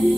Life,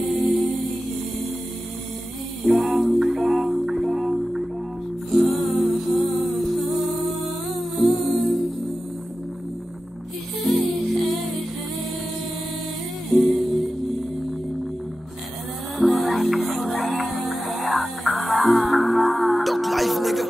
nigga.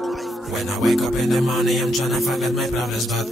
When I wake up in the morning, I'm tryna forget my problems, but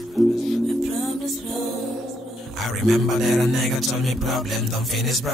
I remember that a nigga told me problem don't finish, bro.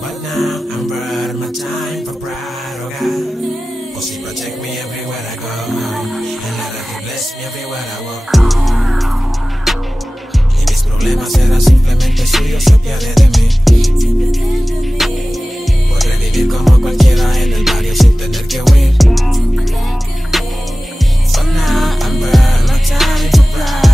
But now I'm burning my time for pride, oh God. Cause he protect me everywhere I go. And let he bless me everywhere I walk. Y mis problemas eran simplemente suyos,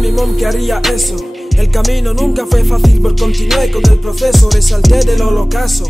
Mi mom que haría eso. El camino nunca fue fácil, pero continué con el proceso. Resalté del holocazo.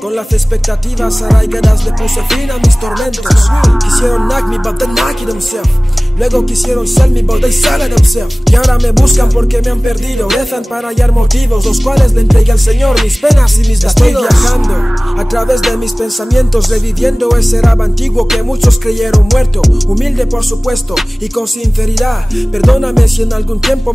Con las expectativas arraigadas le puse fin a mis tormentos. Quisieron knock me, but they knocked themselves. Luego quisieron sell me, but they sell themselves. Y ahora me buscan porque me han perdido. Rezan para hallar motivos, los cuales le entregué al Señor mis penas y mis Estoy viajando a través de mis pensamientos, reviviendo ese rap antiguo que muchos creyeron muerto. Humilde, por supuesto, y con sinceridad. Perdóname si en algún tiempo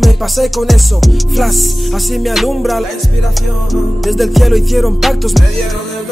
me pasé con eso. Flash, así me alumbra la inspiración. Desde el cielo hicieron pactos, me dieron el.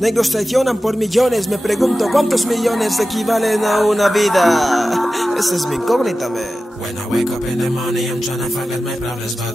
Negros traicionan por millones. Me pregunto cuántos millones equivalen a una vida. Esa es mi incógnita, man. When I wake up in the morning, I'm tryna forget my problems, but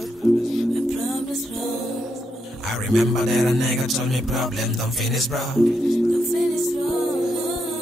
I remember that a nigga told me problem don't finish, bro.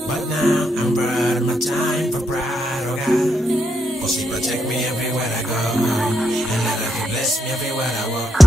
But now I'm burning my time for pride, oh God. Cause he protect me everywhere I go. And let he bless me everywhere I walk.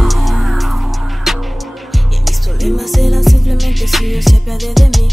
Problemas eran simplemente suyos, se apiade de mí.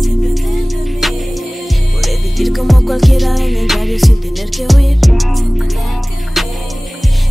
Se de mí. Podré vivir como cualquiera en el barrio sin tener que huir.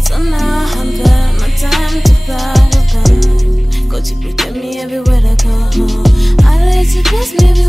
So now I'm burning my time to fight okay. Cause you protect me everywhere I go. I let you bless me everywhere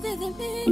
apiade de mí.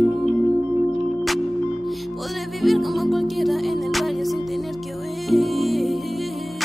Podré vivir como cualquiera en el barrio sin tener que huir.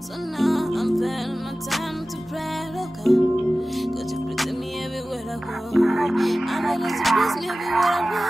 So now I'm planning my time to pray, loca. Cause you protect me everywhere I go. I'm ready to bless me everywhere I go.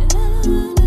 And I